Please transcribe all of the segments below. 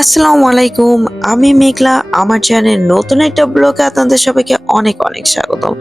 আসসালামু আলাইকুম, আমি মেঘলা, আমার চ্যানেল নতুন একটা ব্লগে আপনাদের সবাইকে অনেক অনেক স্বাগতম।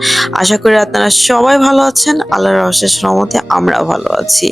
আশা করি আপনারা সবাই ভালো আছেন, আল্লাহর অশেষ রহমতে আমরা ভালো আছি।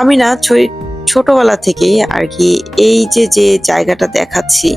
আমি না ছোটবেলা থেকেই আর কি এই যে যে জায়গাটা দেখাচ্ছি,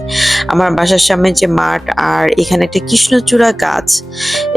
আমার বাসার সামনে যে মাঠ আর এখানে একটা কৃষ্ণচূড়া গাছ,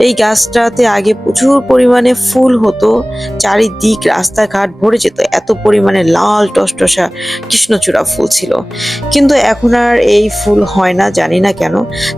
এই গাছটাতে আগে প্রচুর পরিমাণে ফুল হতো, চারিদিক রাস্তাঘাট ভরে যেত, এত পরিমাণে লাল টসটসা কৃষ্ণচূড়া ফুল ছিল। কিন্তু এখন আর এই ফুল হয় না, জানি না কেন।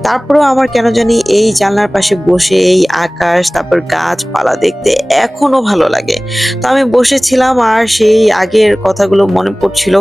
তারপরেও আমার কেন জানি এই জানলার পাশে বসে এই আকাশ, তারপর গাছপালা দেখতে এখনও ভালো লাগে। তো আমি বসেছিলাম আর সেই আগের কথাগুলো মনে পড়ছিল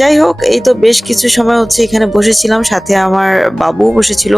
যাই হোক, এই তো বেশ কিছু সময় হচ্ছে এখানে বসেছিলাম, সাথে আমার বাবু বসেছিল।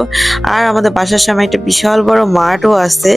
আর আমাদের বাসার সামনে একটা বিশাল বড় মাঠও আছে,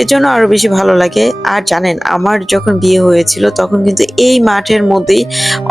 এর জন্য আরও বেশি ভালো লাগে। আর জানেন, আমার যখন বিয়ে হয়েছিল, তখন কিন্তু এই মাঠের মধ্যেই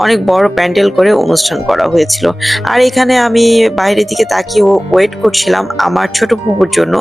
অনেক বড় প্যান্ডেল করে অনুষ্ঠান করা হয়েছিল। আর এখানে আমি বাইরের দিকে তাকিয়ে ওয়েট করছিলাম আমার ছোট ফুপুর জন্য।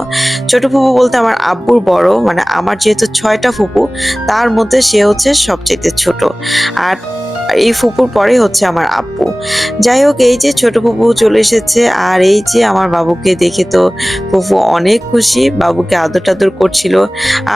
ছোট ফুপু বলতে আমার আব্বুর বড় মানে আমার যেহেতু ছয়টা ফুপু, তার মধ্যে সে হচ্ছে সবচেয়ে ছোট। আর এই ফুপুর পরে হচ্ছে আমার আব্বু। যাই হোক, এই যে ছোট ফুপু চলে এসেছে আর এই যে আমার বাবুকে দেখে তো ফুপু অনেক খুশি। বাবুকে আদর টাদর করছিল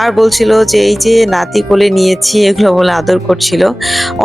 আর বলছিল যে, এই যে নাতি কোলে নিয়েছি, এগুলো বলে আদর করছিল।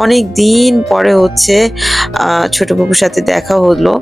অনেক দিন পরে হচ্ছে ছোট ফুপুর সাথে দেখা হলো।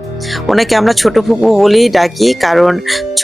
ওনাকে আমরা ছোট ফুপু বলেই ডাকি কারণ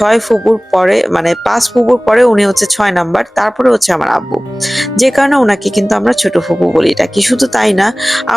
ছয় ফুপুর পরে মানে পাঁচ ফুপুর পরে উনি হচ্ছে ছয় নাম্বার, তারপরে হচ্ছে আমার আব্বু। যে কারণে ওনাকে কিন্তু আমরা ছোট ফুপু বলি। এটা কি শুধু তাই না,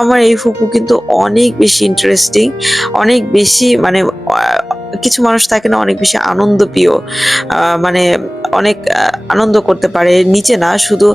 আমার এই ফুপু কিন্তু অনেক বেশি ইন্টারেস্টিং অনেক বেশি মানে কিছু মানুষ থাকে না অনেক বেশি আনন্দপ্রিয়। মানে অনেক আনন্দ করতে পারে, নিচে না, শুধু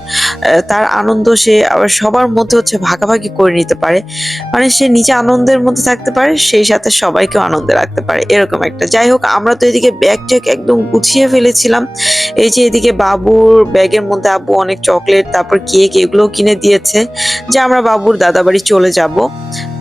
তার আনন্দ সে আবার সবার মধ্যে হচ্ছে ভাগাভাগি করে নিতে পারে। মানে সে নিজে আনন্দের মধ্যে থাকতে পারে, সেই সাথে সবাইকেও আনন্দে রাখতে পারে, এরকম একটা। যাই হোক, আমরা তো এদিকে ব্যাগ ট্যাগ একদম গুছিয়ে ফেলেছিলাম। এই যে এদিকে বাবুর ব্যাগের মধ্যে আব্বু অনেক চকলেট, তারপর কেক, এগুলোও কিনে দিয়েছে। যে আমরা বাবুর দাদা বাড়ি চলে যাব।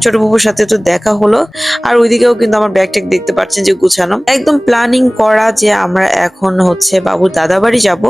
ছোট বাবুর সাথে তো দেখা হলো, আর ওইদিকেও কিন্তু আমার ব্যাগ ট্যাগ দেখতে পাচ্ছেন যে গুছানো। একদম প্ল্যানিং করা যে আমরা এখন হচ্ছে বাবুর দাদা বাড়ি যাব।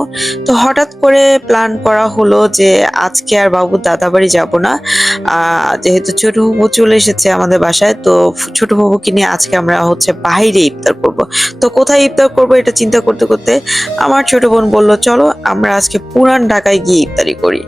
তো হঠাৎ করে প্ল্যান করা হলো যে আজকে আর বাবুর দাদা বাড়ি যাব না। যেহেতু ছোট বাবু চলে এসেছে আমাদের বাসায়, তো ছোট বাবুকে নিয়ে আজকে আমরা হচ্ছে বাইরে ইফতার করব। তো কোথায় ইফতার করব এটা চিন্তা করতে করতে আমার ছোট বোন বলল, চলো আমরা আজকে পুরান ঢাকায় গিয়ে ইফতারি করি।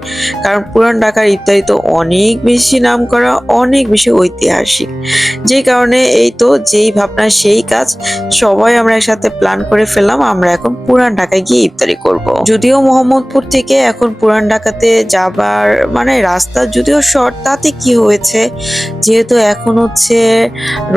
কারণ পুরান ঢাকার ইফতারি তো অনেক বেশি নাম করা অনেক বেশি ঐতিহাসিক। যে কারণে এই তো যেই ভাবনা, সেই কাজ সবাই আমরা একসাথে প্ল্যান করে ফেললাম, আমরা এখন পুরান ঢাকায় গিয়ে ইফতারি করব। যদিও মোহাম্মদপুর থেকে এখন পুরান ঢাকাতে যাবার মানে রাস্তা যদিও শর্ট তাতে কি হয়েছে? যেহেতু এখন হচ্ছে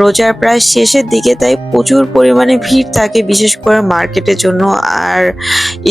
রোজার প্রায় শেষের দিকে, তাই প্রচুর পরিমাণে ভিড় থাকে, বিশেষ করে মার্কেটের জন্য আর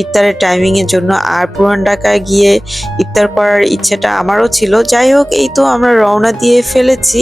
ইফতারের টাইমিং এর জন্য। আর পুরান ঢাকায় গিয়ে ইফতার করার ইচ্ছেটা আমারও ছিল। যাই হোক, এই তো আমরা রওনা দিয়ে ফেলেছি।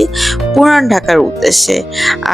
পুরান ঢাকার উদ্দেশ্যে।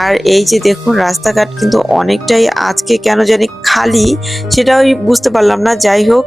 আর এই যে দেখুন, রাস্তাঘাট কিন্তু অনেকটাই আজকে কেন জানি খালি সেটাও বুঝতে পারলাম না। যাই হোক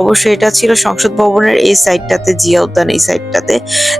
অবশ্যই এটা ছিল সংসদ ভবনের এই সাইডটাতে, জিয়া উদ্যান এই সাইডটাতে,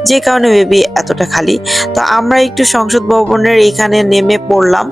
যে কারণে বেবি এতটা খালি। তো আমরা একটু সংসদ ভবনের এখানে নেমে পড়লাম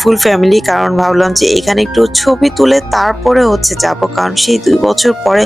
ফুল ফ্যামিলি কারণ ভাবলাম যে এখানে একটু ছবি তুলে তারপরে হচ্ছে যাব, কারণ সেই দুই বছর পরে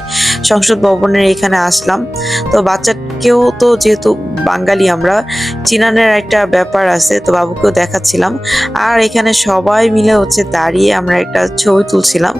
সংসদ ভবনের এখানে আসলাম। তো বাচ্চাকেও তো যেহেতু বাঙালি, আমরা চিনানের একটা ব্যাপার আছে, তো বাবুকেও দেখাচ্ছিলাম। আর এখানে সবাই মিলে হচ্ছে দাঁড়িয়ে আমরা একটা ছবি তুলছিলাম,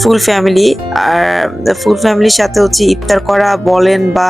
ফুল ফ্যামিলি। আর ফুল ফ্যামিলির সাথে হচ্ছে ইফতার করা বলেন বা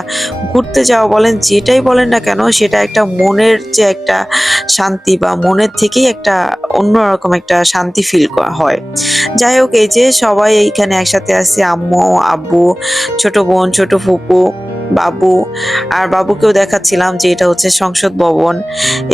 ঘুরতে যাওয়া বলেন, যেটাই বলেন না কেন, সেটা একটা মনের যে একটা শান্তি বা মনের থেকেই একটা অন্যরকম একটা শান্তি ফিল হয়। যাই হোক, এই যে সবাই এইখানে একসাথে আছে, আম্মু, আব্বু, ছোট বোন, ছোট ফুপু। বাবু, আর বাবুকেও দেখাচ্ছিলাম যে এটা হচ্ছে সংসদ ভবন।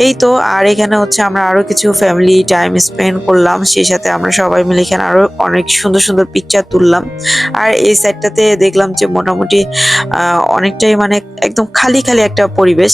এই তো, আর এখানে হচ্ছে আমরা আরও কিছু ফ্যামিলি টাইম স্পেন্ড করলাম, সেই সাথে আমরা সবাই মিলে এখানে আরও অনেক সুন্দর সুন্দর পিকচার তুললাম। আর এই সাইডটাতে দেখলাম যে মোটামুটি অনেকটাই মানে একদম খালি খালি একটা পরিবেশ।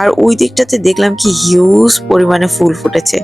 আর ওই দিকটাতে দেখলাম কি হিউজ পরিমাণে ফুল ফুটেছে।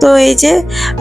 তো এই যে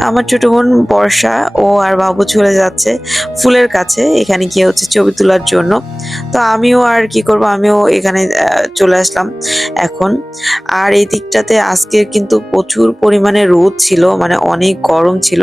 আমার ছোট বোন বর্ষা, ও আর বাবু চলে যাচ্ছে ফুলের কাছে, এখানে গিয়ে হচ্ছে ছবি তোলার জন্য। তো আমিও আর কি করব? করব, আমিও এখানে চলে আসলাম। এখন, আর এই দিকটাতে আজকে কিন্তু প্রচুর পরিমাণে রোদ ছিল মানে অনেক গরম ছিল।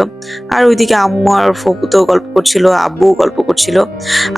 আর ওইদিকে আম্মু আর ফপু তো গল্প করছিল, আব্বুও গল্প করছিল।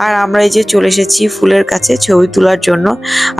আর আমরা এই যে চলে এসেছি ফুলের কাছে ছবি তোলার জন্য,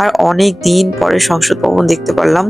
আর অনেক দিন পরে সংসদ ভবন দেখতে পারলাম।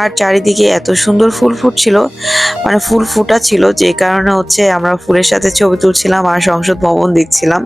আর চারিদিকে এত সুন্দর ফুল ফুটছিল মানে ফুল ফুটা ছিল, যে কারণে হচ্ছে আমরা ফুলের সাথে ছবি তুলছিলাম আর সংসদ ভবন দেখছিলাম।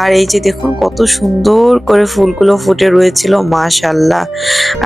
আর এই যে দেখুন, কত সুন্দর করে ফুলগুলো ফুটে রয়েছিল মাশাল্লাহ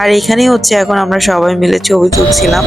আর এখানেই হচ্ছে, এখন আমরা সবাই মিলে ছবি তুলছিলাম।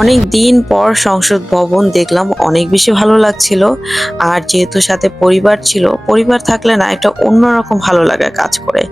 অনেক দিন পর সংসদ ভবন দেখলাম, অনেক বেশি ভালো লাগছিল। আর যেহেতু সাথে পরিবার ছিল, পরিবার থাকলে না একটা অন্যরকম ভালো লাগা কাজ করে।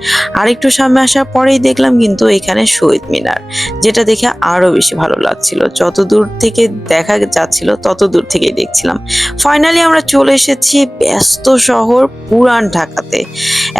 আর একটু সামনে আসার পরেই দেখলাম কিন্তু এখানে শহীদ মিনার, যেটা দেখে আরও বেশি ভালো লাগছিল। যত দূর থেকে দেখা যাচ্ছিল, তত দূর থেকেই দেখছিলাম। ফাইনালি আমরা চলে এসেছি ব্যস্ত শহর পুরান ঢাকাতে।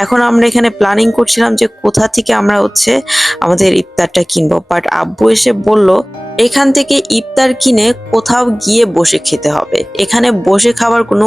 এখন আমরা এখানে প্ল্যানিং করছিলাম যে কোথা থেকে আমরা হচ্ছে আমাদের ইফতারটা কিনবো। বাট আব্বু এসে বলল এখান থেকে ইফতার কিনে কোথাও গিয়ে বসে খেতে হবে। এখানে বসে খাবার কোনো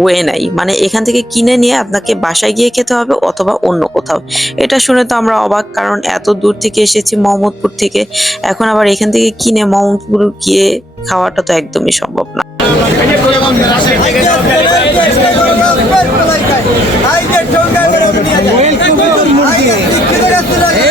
ওয়ে নাই। মানে এখান থেকে কিনে নিয়ে আপনাকে বাসায় গিয়ে খেতে হবে অথবা অন্য কোথাও। এটা শুনে তো আমরা অবাক, কারণ এত দূর থেকে এসেছি মোহাম্মদপুর থেকে। এখন আবার এখান থেকে কিনে মোহাম্মদপুর গিয়ে খাওয়াটা তো একদমই সম্ভব না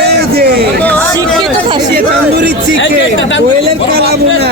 এই যে শিক্ষিত খাসি তন্দুরি চিকেন কোয়েলের কালাবুনা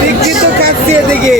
শিক্ষিত খাচ্ছি এদিকে।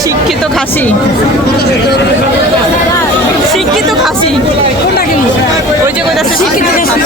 শিক্ষিত খাসি। শিক্ষিত খাসি। কোনটা কিনবো? ওই যে কইতাছে শিক্ষিত খাসি।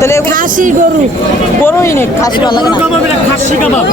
তাহলে খাসি গরু গরুই নেই খাসি ভালো লাগে না। খাসি কাবাব।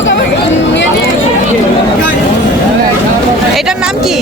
এটার নাম কি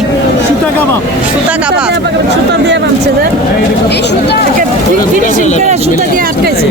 সুতা কাবাব সুতা কাবাব সুতা দিয়ে বানছে রে এই সুতা সুতা দিয়ে আটকাইছে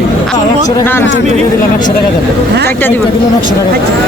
চারটা দিব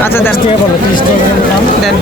আচ্ছা দেন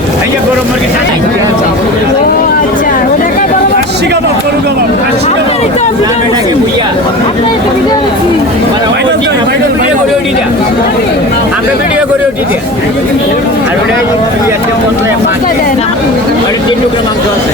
ও আচ্ছা ওটাকে বলো খাসি কাবাব গরু কাবাব খাসি আমরা ভিডিও করে উঠিতে আর ওটা আর তিন টুকরো মাংস আছে।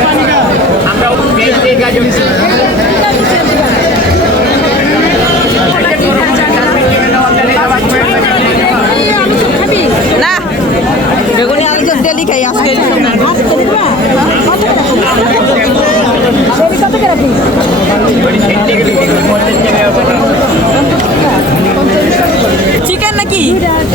পানি খা আমরা তেল দিয়ে কাজ আমি তো খাবি না বেগুনি আমি তো ডেলি খাই আজকে আজকে দিবা কত করে রাখিস চিকেন নাকি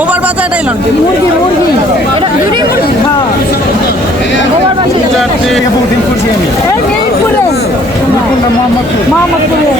ওভার বাজার ডাইলন মুরগি মুরগি এটা দুরি মুরগি হ্যাঁ গোবর বাজি চারটে দিন করছি আমি এই মেইন পুরে মোহাম্মদপুর মোহাম্মদপুরে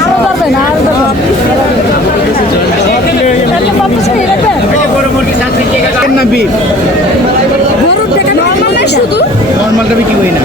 আরও ধরবেন আরও ধরবেন এটা না বিফ গরুর টাকা নর্মাল শুধু নর্মালটা বিক্রি করি না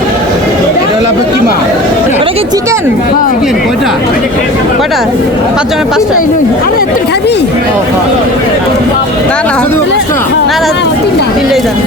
এটা হলো আপনার কি মা ওটা কি চিকেন চিকেন কয়টা কয়টা পাঁচজনের পাঁচটা এই নুন আরে তুই খাবি না না পাঁচটা না না যান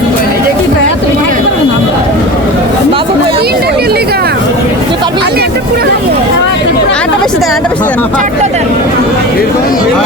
বেশি দেন বেশি দেন।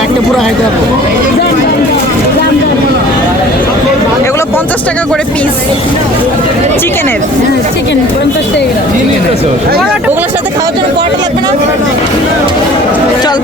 একটা পুরো দাম এগুলো পঞ্চাশ টাকা করে পিস চিকেনের চিকেন পঞ্চাশ টাকা ওগুলোর সাথে খাওয়ার জন্য পরোটা লাগবে না? চল।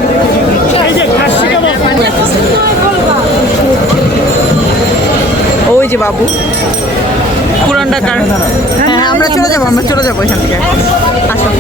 ওই যে বাবু। পুরান ঢাকার হ্যাঁ আমরা চলে যাব আমরা চলে যাব এখান থেকে। আসো।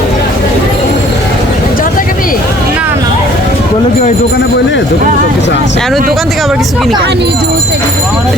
না না। বলল কি ওই দোকানে বলে দোকানে তো কিছু আছে। আর ওই দোকান থেকে আবার কিছু কিনি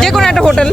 যে কোনো একটা হোটেল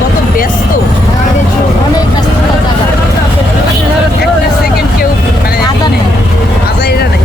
কত ব্যস্ত অনেক ব্যস্ততা জায়গা একটা সেকেন্ড কেউ মানে আদা নেই আজাইরা নেই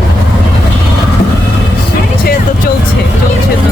সে তো চলছে চলছে তো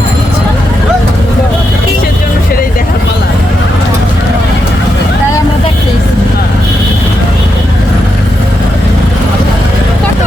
কিসের জন্য সেটাই দেখার পালা তাই আমরা দেখতে এসেছি কত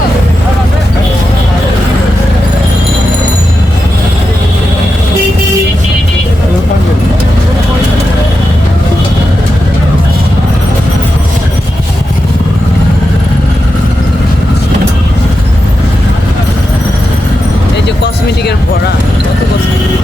এই যে কসমেটিকের ভরা কত কসমেটিক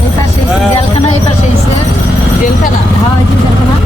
এই পাশে এসে জেলখানা এই পাশে এসে জেলখানা হ্যাঁ এই যে জেলখানা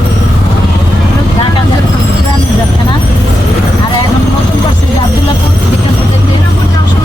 ঢাকা জেলখানা পুরানি জেলখানা আর এখন নতুন করছে যে আবদুল্লাপুর বিক্রমপুর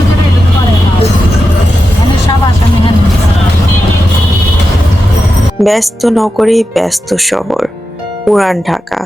থেকে পরে এখানে সব আসামি হ্যাঁ ব্যস্ত নগরী, ব্যস্ত শহর পুরান ঢাকা।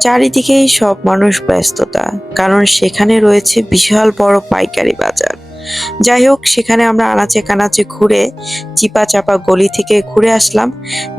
চারিদিকেই সব মানুষ ব্যস্ততা, কারণ সেখানে রয়েছে বিশাল বড় পাইকারি বাজার। যাই হোক, সেখানে আমরা আনাচে কানাচে ঘুরে চিপা চাপা গলি থেকে ঘুরে আসলাম।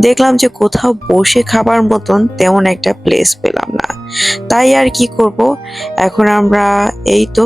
দেখলাম যে কোথাও বসে খাবার মতন তেমন একটা প্লেস পেলাম না। তাই আর কি করব? এখন আমরা এই তো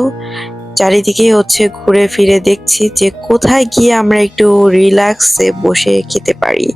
চারিদিকে হচ্ছে ঘুরে ফিরে দেখছি যে কোথায় গিয়ে আমরা একটু রিল্যাক্সে বসে খেতে পারি।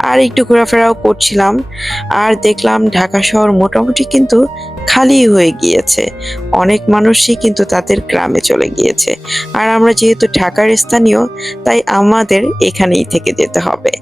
আর একটু ঘোরাফেরাও করছিলাম। আর দেখলাম ঢাকা শহর মোটামুটি কিন্তু খালি হয়ে গিয়েছে। অনেক মানুষই কিন্তু তাদের গ্রামে চলে গিয়েছে। আর আমরা যেহেতু ঢাকার স্থানীয়, তাই আমাদের এখানেই থেকে যেতে হবে।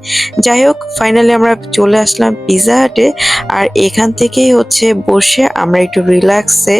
যাই হোক ফাইনালি আমরা চলে আসলাম পিজা হাটে আর এখান থেকেই হচ্ছে বসে আমরা একটু রিল্যাক্সে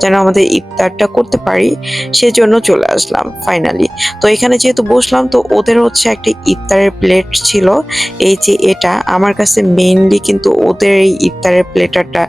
যেন আমাদের ইফতারটা করতে পারি, সেজন্য চলে আসলাম ফাইনালি তো এখানে যেহেতু বসলাম, তো ওদের হচ্ছে একটা ইফতারের প্লেট ছিল। এই যে এটা, আমার কাছে মেইনলি কিন্তু ওদের এই ইফতারের প্লেটারটা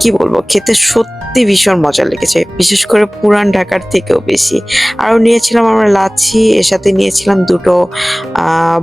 কি বলব? খেতে সত্যি ভীষণ মজা লেগেছে। বিশেষ করে পুরান ঢাকার থেকেও বেশি। আরও নিয়েছিলাম আমরা লাচ্ছি, এর সাথে নিয়েছিলাম দুটো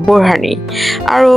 বোরহানি। আরও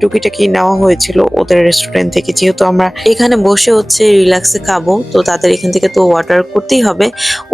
টুকিটাকি নেওয়া হয়েছিল ওদের রেস্টুরেন্ট থেকে। যেহেতু আমরা এখানে বসে হচ্ছে রিল্যাক্সে খাব, তো তাদের এখান থেকে তো অর্ডার করতেই হবে।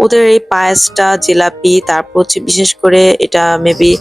ওদের এই পায়েসটা, জিলাপি, তারপর হচ্ছে বিশেষ করে এটা মেবি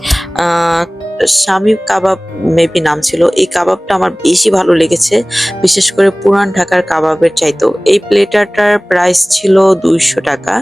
স্বামী কাবাব মেবি নাম ছিল। এই কাবাবটা আমার বেশি ভালো লেগেছে। বিশেষ করে পুরান ঢাকার কাবাবের চাইতেও। এই প্লেটারটার প্রাইস ছিল দুইশো টাকা।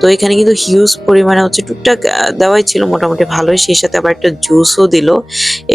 তো এখানে কিন্তু হিউজ পরিমাণে হচ্ছে টুকটাক দেওয়াই ছিল, মোটামুটি ভালোই। সেই সাথে আবার একটা জুসও দিল।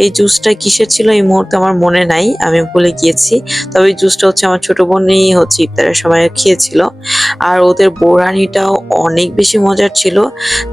এই জুসটা কিসের ছিল এই মুহূর্তে আমার মনে নাই, আমি ভুলে গিয়েছি। তবে জুসটা হচ্ছে আমার ছোট বোনই হচ্ছে ইফতারের সময় খেয়েছিল। আর ওদের বোরানিটাও অনেক বেশি মজার ছিল।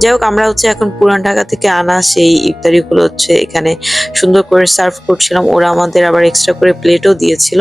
যাই হোক, আমরা হচ্ছে এখন পুরান ঢাকা থেকে আনা সেই ইফতারিগুলো হচ্ছে এখানে সুন্দর করে সার্ভ করছিলাম। ওরা আমাদের আবার এক্সট্রা করে প্লেটও দিয়েছিল।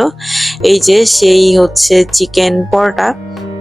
এই যে সেই হচ্ছে চিকেন পরোটা।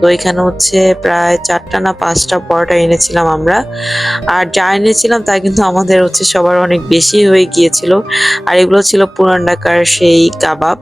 তো এখানে হচ্ছে প্রায় চারটা না পাঁচটা পরোটা এনেছিলাম আমরা। আর যা এনেছিলাম তা কিন্তু আমাদের হচ্ছে সবার অনেক বেশি হয়ে গিয়েছিল। আর এগুলো ছিল পুরান ঢাকার সেই কাবাব।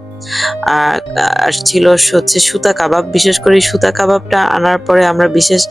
আর ছিল হচ্ছে সুতা কাবাব। বিশেষ করে সুতা কাবাবটা আনার পরে আমরা বিশেষ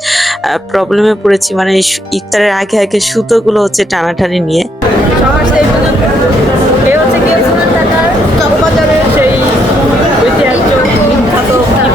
প্রবলেমে পড়েছি। মানে ইফতারের আগে আগে সুতোগুলো হচ্ছে টানাটানি নিয়ে সবার সেই পর্যন্ত এ হচ্ছে গিয়ে পুরান ঢাকার চকবাজারের সেই ঐতিহাসিক বিখ্যাত ইফতার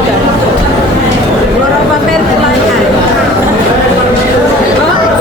বড় বাপের পোলায় খায়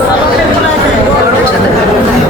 বাপের পোলায় খায়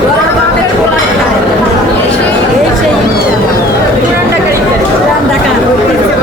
বড় বাপের পোলায় খায় এই সেই পুরান ঢাকার ইফতার পুরান ঢাকার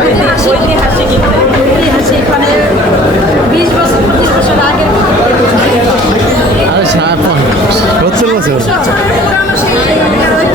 ঐতিহাসিক ইফতার ঐতিহাসিক মানে বিশ বছর পঁচিশ বছর আগের আরে সাহেব সত্তর বছর পুরানো সেই ঐতিহাসিক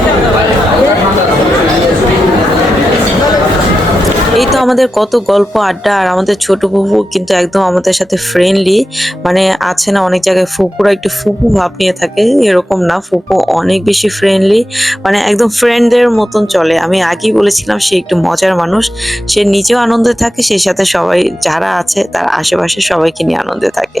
আমাদের কত গল্প, আড্ডা আর আমাদের ছোট ফুপু কিন্তু একদম আমাদের সাথে ফ্রেন্ডলি মানে আছে না অনেক জায়গায় ফুপুরা একটু ফুপু ভাব নিয়ে থাকে, এরকম না। ফুপু অনেক বেশি ফ্রেন্ডলি মানে একদম ফ্রেন্ডের মতন চলে। আমি আগেই বলেছিলাম, সে একটু মজার মানুষ। সে নিজেও আনন্দে থাকে, সেই সাথে সবাই যারা আছে, তার আশেপাশে সবাইকে নিয়ে আনন্দে থাকে।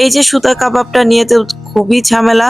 এই যে সুতা কাবাবটা নিয়ে তো খুবই ঝামেলা।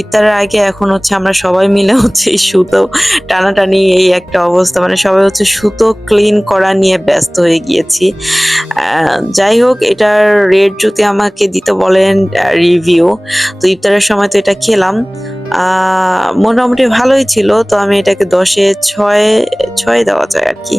ইফতারের আগে এখন হচ্ছে আমরা সবাই মিলে হচ্ছে এই সুতো টানাটানি, এই একটা অবস্থা। মানে সবাই হচ্ছে সুতো ক্লিন করা নিয়ে ব্যস্ত হয়ে গিয়েছি। যাই হোক, এটার রেট যদি আমাকে দিতে বলেন রিভিউ তো ইফতারের সময় তো এটা খেলাম। মোটামুটি ভালোই ছিল, তো আমি এটাকে দশে ছয় ছয় দেওয়া যায় আর কি।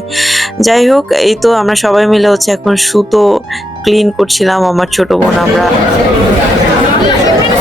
যাই হোক, এই তো আমরা সবাই মিলে হচ্ছে এখন সুতো ক্লিন করছিলাম, আমার ছোট বোন, আমরা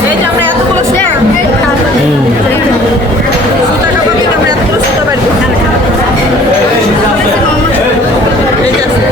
এই যে আমরা এতগুলো সুতা সুতা কাপড় থেকে আমরা এতগুলো সুতা বের করছি। এই যে আছে।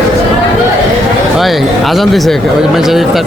ভাই আজান দিছে ওই মেসেজ ইফতার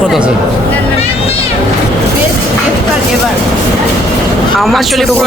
আমার ইফতার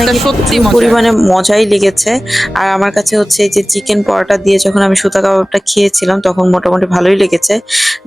নাকি সত্যি পরিমাণে মজাই লেগেছে। আর আমার কাছে হচ্ছে এই যে চিকেন পরোটা দিয়ে যখন আমি সুতা কাবাবটা খেয়েছিলাম তখন মোটামুটি ভালোই লেগেছে।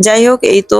যাই হোক এই তো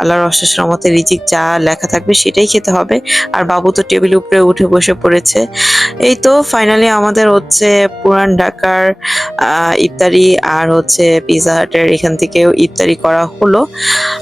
আল্লাহর অশেষ রহমতে রিজিক যা লেখা থাকবে সেটাই খেতে হবে। আর বাবু তো টেবিল উপরে উঠে বসে পড়েছে। এই তো ফাইনালি আমাদের হচ্ছে পুরান ঢাকার আহ, ইফতারি আর হচ্ছে পিজা হাটের এখান থেকেও ইফতারি করা হলো।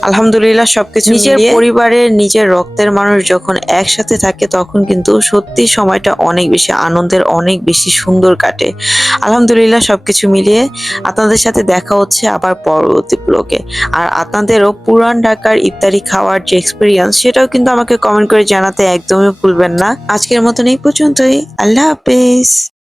আলহামদুলিল্লাহ সবকিছু নিজের পরিবারের নিজের রক্তের মানুষ যখন একসাথে থাকে তখন কিন্তু সত্যি সময়টা অনেক বেশি আনন্দের অনেক বেশি সুন্দর কাটে। আলহামদুলিল্লাহ সবকিছু মিলিয়ে আপনাদের সাথে দেখা হচ্ছে আবার পরবর্তী ব্লগে আর আপনাদেরও পুরান ঢাকার ইফতারি খাওয়ার যে এক্সপিরিয়েন্স সেটাও কিন্তু আমাকে কমেন্ট করে জানাতে একদমই ভুলবেন না। আজকের মতন এই পর্যন্তই। আল্লাহ হাফেজ।